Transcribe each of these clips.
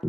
I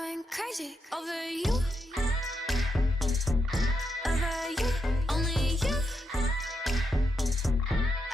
went crazy over you. Over you, only you.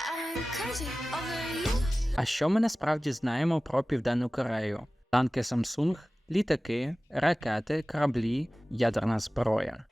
I went crazy over you. А що ми насправді знаємо про Південну Корею? Танки Samsung, літаки, ракети, кораблі, ядерна зброя.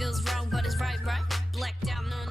Feels wrong,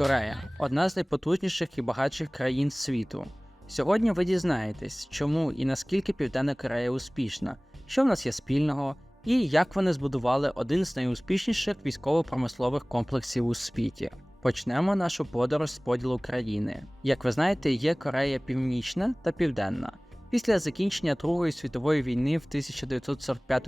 Корея одна з найпотужніших і багатших країн світу. Сьогодні ви дізнаєтесь, чому і наскільки Південна Корея успішна, що в нас є спільного, і як вони збудували один з найуспішніших військово-промислових комплексів у світі. Почнемо нашу подорож з поділу країни. Як ви знаєте, є Корея Північна та Південна. Після закінчення Другої світової війни в 1945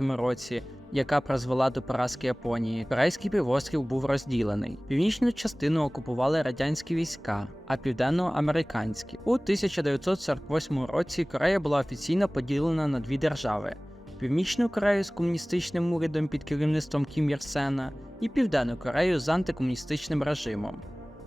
році, яка призвела до поразки Японії, Корейський півострів був розділений. Північну частину окупували радянські війська, а південну американські. У 1948 році Корея була офіційно поділена на дві держави: Північну Корею з комуністичним урядом під керівництвом Кім Ір Сена і Південну Корею з антикомуністичним режимом.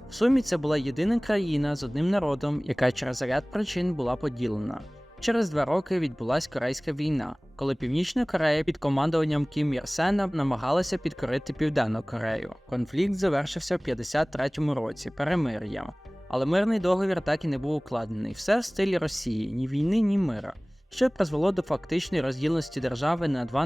В сумі це була єдина країна з одним народом, яка через ряд причин була поділена. Через два роки відбулася Корейська війна, коли Північна Корея під командуванням Кім Ір Сена намагалася підкорити Південну Корею. Конфлікт завершився в 53-му році перемир'ям, але мирний договір так і не був укладений. Все в стилі Росії, ні війни, ні мира. Що призвело до фактичної розділеності держави на два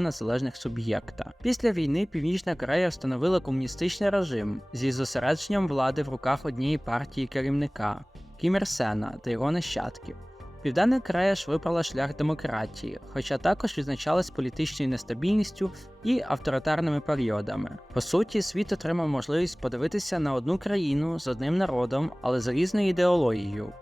незалежних суб'єкта. Після війни Північна Корея встановила комуністичний режим зі зосередженням влади в руках однієї партії керівника Кім Ір Сена та його нащадків. Південна Корея ж вибрала шлях демократії, хоча також відзначалась політичною нестабільністю і авторитарними періодами. По суті, світ отримав можливість подивитися на одну країну з одним народом, але з різною ідеологією: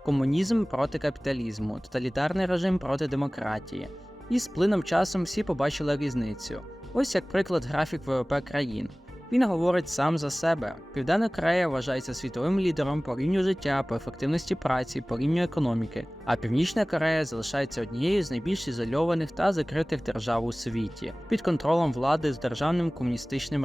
комунізм проти капіталізму, тоталітарний режим проти демократії. І з плином часом всі побачили різницю. Ось як приклад графік ВВП країн. Він говорить сам за себе. Південна Корея вважається світовим лідером по рівню життя, по ефективності праці, по рівню економіки, а Північна Корея залишається однією з найбільш ізольованих та закритих держав у світі, під контролем влади з державним комуністичним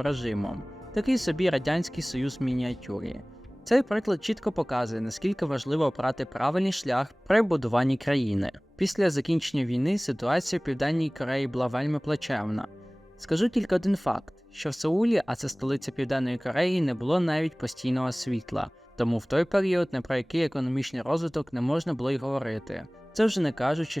режимом, такий собі радянський союз мініатюрі. Цей приклад чітко показує, наскільки важливо обрати правильний шлях при будуванні країни. Після закінчення війни ситуація в Південній Кореї була вельми плачевна. Скажу тільки один факт: що в Сеулі, а це столиця Південної Кореї, не було навіть постійного світла, тому в той період не про який економічний розвиток не можна було й говорити. Це вже не кажучи,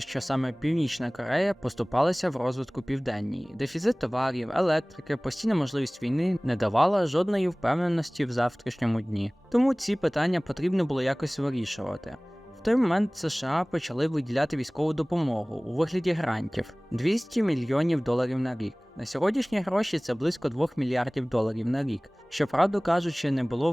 що саме Північна Корея поступалася в розвитку південній. Дефіцит товарів, електрики, постійна можливість війни не давала жодної впевненості в завтрашньому дні. Тому ці питання потрібно було якось вирішувати. В той момент США почали виділяти військову допомогу у вигляді грантів 200 мільйонів доларів на рік. На сьогоднішні гроші це близько 2 мільярдів доларів на рік, що правду кажучи, не було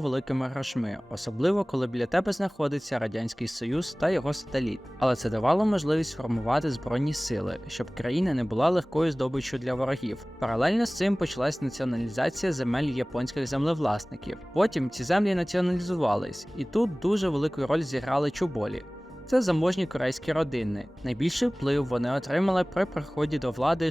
великими грошми, особливо коли біля тебе знаходиться Радянський Союз та його сателіт. Але це давало можливість формувати збройні сили, щоб країна не була легкою здобиччю для ворогів. Паралельно з цим почалась націоналізація земель японських землевласників. Потім ці землі націоналізувались, і тут дуже велику роль зіграли чуболі. Це заможні корейські родини. Найбільший вплив вони отримали при приході до влади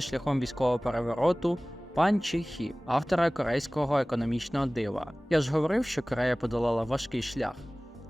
шляхом військового перевороту Пан Чі Хі, автора корейського економічного дива. Я ж говорив, що Корея подолала важкий шлях.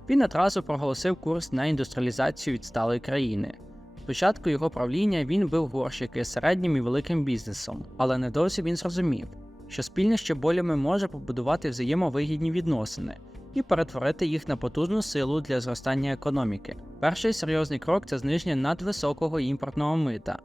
Він одразу проголосив курс на індустріалізацію відсталої країни. Спочатку його правління він бив горщики середнім і великим бізнесом, але недовзі він зрозумів, що спільно з чеболями може побудувати взаємовигідні відносини і перетворити їх на потужну силу для зростання економіки. Перший серйозний крок це зниження надвисокого імпортного мита.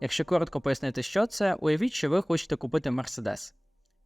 Якщо коротко пояснити, що це, уявіть, що ви хочете купити Мерседес,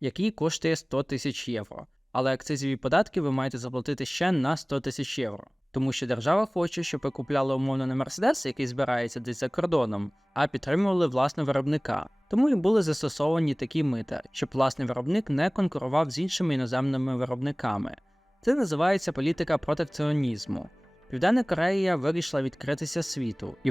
який коштує 100 тисяч євро, але акцизові податки ви маєте заплатити ще на 100 тисяч євро. Тому що держава хоче, щоб ви купляли умовно не Мерседес, який збирається десь за кордоном, а підтримували власного виробника. Тому і були застосовані такі мита, щоб власний виробник не конкурував з іншими іноземними виробниками. Це називається політика протекціонізму. Південна Корея вирішила відкритися світу і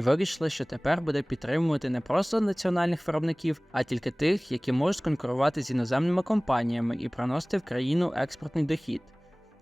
вирішила, що тепер буде підтримувати не просто національних виробників, а тільки тих, які можуть конкурувати з іноземними компаніями і приносити в країну експортний дохід.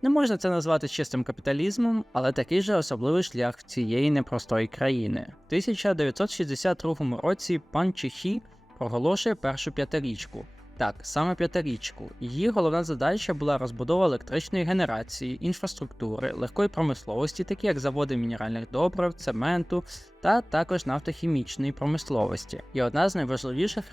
Не можна це назвати чистим капіталізмом, але такий же особливий шлях цієї непростої країни. В 1962 році пан Чихі проголошує першу п'ятирічку, Так, саме п'ятирічку. Її головна задача була розбудова електричної генерації, інфраструктури, легкої промисловості, такі як заводи мінеральних добрив, цементу та також нафтохімічної промисловості. І одна з найважливіших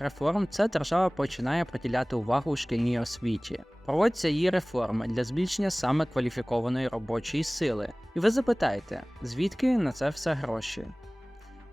реформ це держава починає приділяти увагу у шкільній освіті. Проводяться її реформи для збільшення саме кваліфікованої робочої сили. І ви запитаєте, звідки на це все гроші?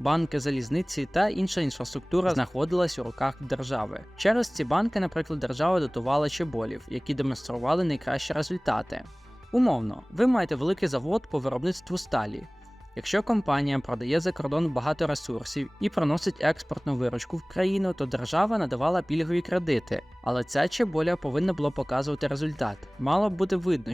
Банки, залізниці та інша інфраструктура знаходилась у руках держави. Через ці банки, наприклад, держава дотувала чеболів, які демонстрували найкращі результати. Умовно, ви маєте великий завод по виробництву сталі. Якщо компанія продає за кордон багато ресурсів і приносить експортну виручку в країну, то держава надавала пільгові кредити, але ця чеболя повинна була показувати результат. Мало б бути видно,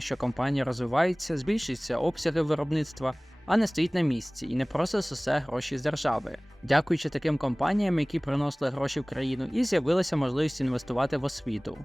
що компанія розвивається, збільшуються обсяги виробництва, а не стоїть на місці і не просто сосе гроші з держави. Дякуючи таким компаніям, які приносили гроші в країну, і з'явилася можливість інвестувати в освіту.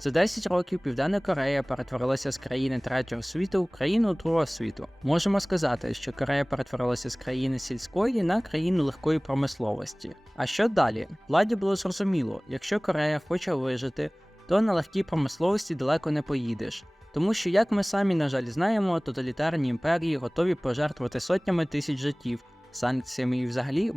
За 10 років Південна Корея перетворилася з країни третього світу в країну другого світу. Можемо сказати, що Корея перетворилася з країни сільської на країну легкої промисловості. А що далі? Владі було зрозуміло, якщо Корея хоче вижити, то на легкій промисловості далеко не поїдеш. Тому що, як ми самі, на жаль, знаємо, тоталітарні імперії готові пожертвувати сотнями тисяч життів, санкціями і взагалі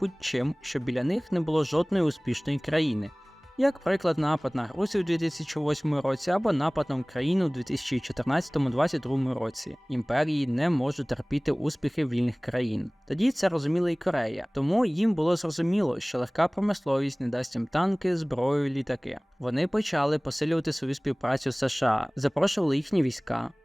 будь-чим, щоб біля них не було жодної успішної країни. Як приклад напад на Грузію у 2008 році або напад на Україну у 2014-2022 році. Імперії не можуть терпіти успіхи вільних країн. Тоді це розуміла і Корея, тому їм було зрозуміло, що легка промисловість не дасть їм танки, зброю, літаки. Вони почали посилювати свою співпрацю з США, запрошували їхні війська,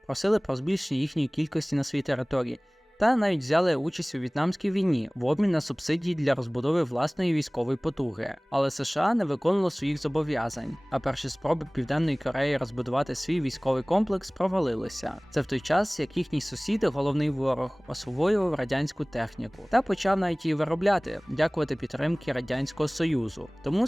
просили про збільшення їхньої кількості на своїй території та навіть взяли участь у в'єтнамській війні в обмін на субсидії для розбудови власної військової потуги. Але США не виконувало своїх зобов'язань, а перші спроби Південної Кореї розбудувати свій військовий комплекс провалилися. Це в той час, як їхній сусід, головний ворог, освоював радянську техніку та почав навіть її виробляти, дякувати підтримки Радянського Союзу. Тому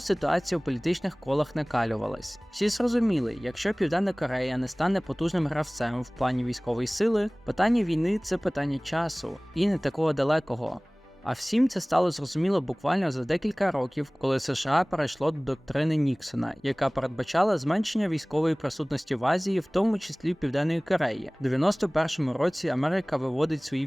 ситуація в політичних колах накалювалась. Всі зрозуміли, якщо Південна Корея не стане потужним гравцем в плані військової сили, питання війни це питання часу часу і не такого далекого. А всім це стало зрозуміло буквально за декілька років, коли США перейшло до доктрини Ніксона, яка передбачала зменшення військової присутності в Азії, в тому числі Південної Кореї. У 91-му році Америка виводить свої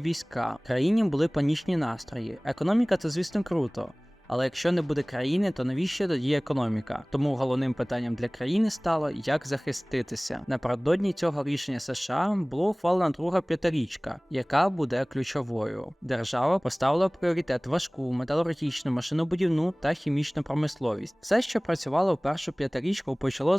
війська. В країні були панічні настрої. Економіка це, звісно, круто. Але якщо не буде країни, то навіщо тоді економіка? Тому головним питанням для країни стало, як захиститися. Напередодні цього рішення США було ухвалена друга п'ятирічка, яка буде ключовою. Держава поставила пріоритет важку металургічну, машинобудівну та хімічну промисловість. Все, що працювало в першу п'ятирічку, почало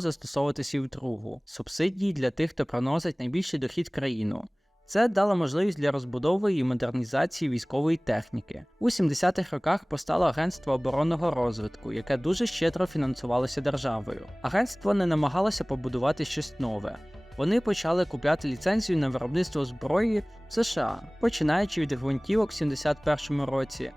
застосовуватися і в другу. Субсидії для тих, хто приносить найбільший дохід країну. Це дало можливість для розбудови і модернізації військової техніки. У 70-х роках постало агентство оборонного розвитку, яке дуже щедро фінансувалося державою. Агентство не намагалося побудувати щось нове. Вони почали купляти ліцензію на виробництво зброї в США, починаючи від гвинтівок в 71-му році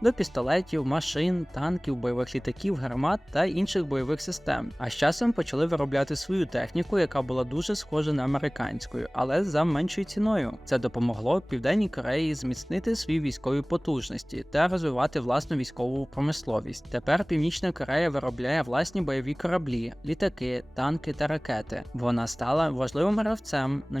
до пістолетів, машин, танків, бойових літаків, гармат та інших бойових систем. А з часом почали виробляти свою техніку, яка була дуже схожа на американську, але за меншою ціною. Це допомогло Південній Кореї зміцнити свої військові потужності та розвивати власну військову промисловість. Тепер Північна Корея виробляє власні бойові кораблі, літаки, танки та ракети. Вона стала важливим гравцем на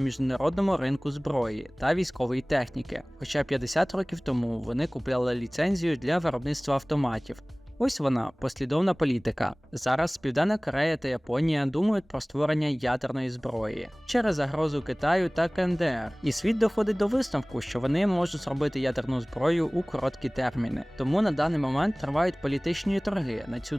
міжнародному ринку зброї та військової техніки. Хоча 50 років тому вони купляли ліцензію для виробництва автоматів. Ось вона, послідовна політика. Зараз Південна Корея та Японія думають про створення ядерної зброї через загрозу Китаю та КНДР. І світ доходить до висновку, що вони можуть зробити ядерну зброю у короткі терміни. Тому на даний момент тривають політичні торги на цю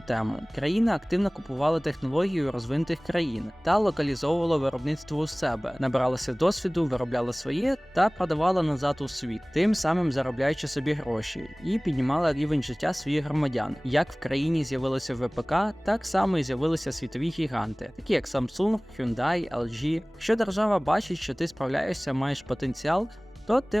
тему. Країна активно купувала технологію розвинутих країн та локалізовувала виробництво у себе, набиралася досвіду, виробляла своє та продавала назад у світ, тим самим заробляючи собі гроші, і піднімала рівень життя своїх громадян. Як в країні з'явилося ВПК, так само і з'явилися світові гіганти, такі як Samsung, Hyundai, LG. Якщо держава бачить, що ти справляєшся, маєш потенціал, то ти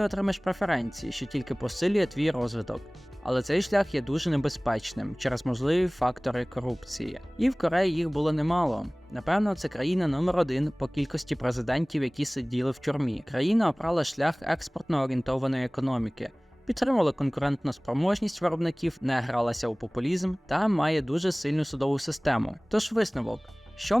отримаєш преференції, що тільки посилює твій розвиток. Але цей шлях є дуже небезпечним через можливі фактори корупції. І в Кореї їх було немало. Напевно, це країна номер один по кількості президентів, які сиділи в тюрмі. Країна обрала шлях експортно орієнтованої економіки підтримувала конкурентну спроможність виробників, не гралася у популізм та має дуже сильну судову систему. Тож висновок. Що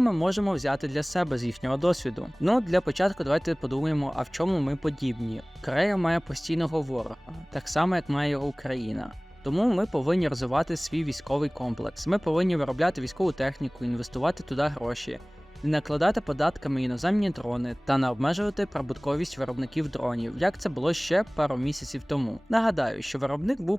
ми можемо взяти для себе з їхнього досвіду? Ну, для початку давайте подумаємо, а в чому ми подібні. Корея має постійного ворога, так само як має його Україна. Тому ми повинні розвивати свій військовий комплекс. Ми повинні виробляти військову техніку, інвестувати туди гроші, не накладати податками іноземні дрони та не обмежувати прибутковість виробників дронів, як це було ще пару місяців тому. Нагадаю, що виробник був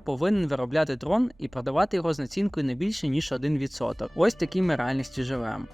повинен виробляти дрон і продавати його з націнкою не більше ніж 1%. Ось такій ми реальності живемо.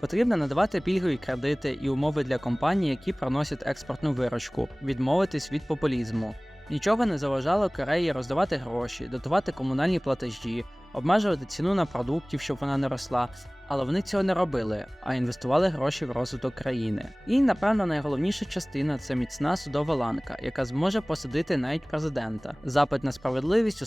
Потрібно надавати пільгові кредити і умови для компаній, які проносять експортну виручку, відмовитись від популізму. Нічого не заважало Кореї роздавати гроші, дотувати комунальні платежі, обмежувати ціну на продуктів, щоб вона не росла, але вони цього не робили, а інвестували гроші в розвиток країни. І, напевно, найголовніша частина це міцна судова ланка, яка зможе посадити навіть президента. Запит на справедливість у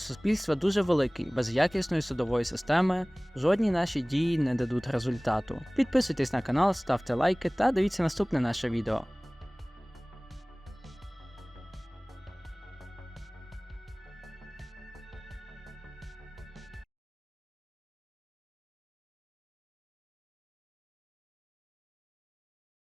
суспільства дуже великий, без якісної судової системи жодні наші дії не дадуть результату. Підписуйтесь на канал, ставте лайки та дивіться наступне наше відео.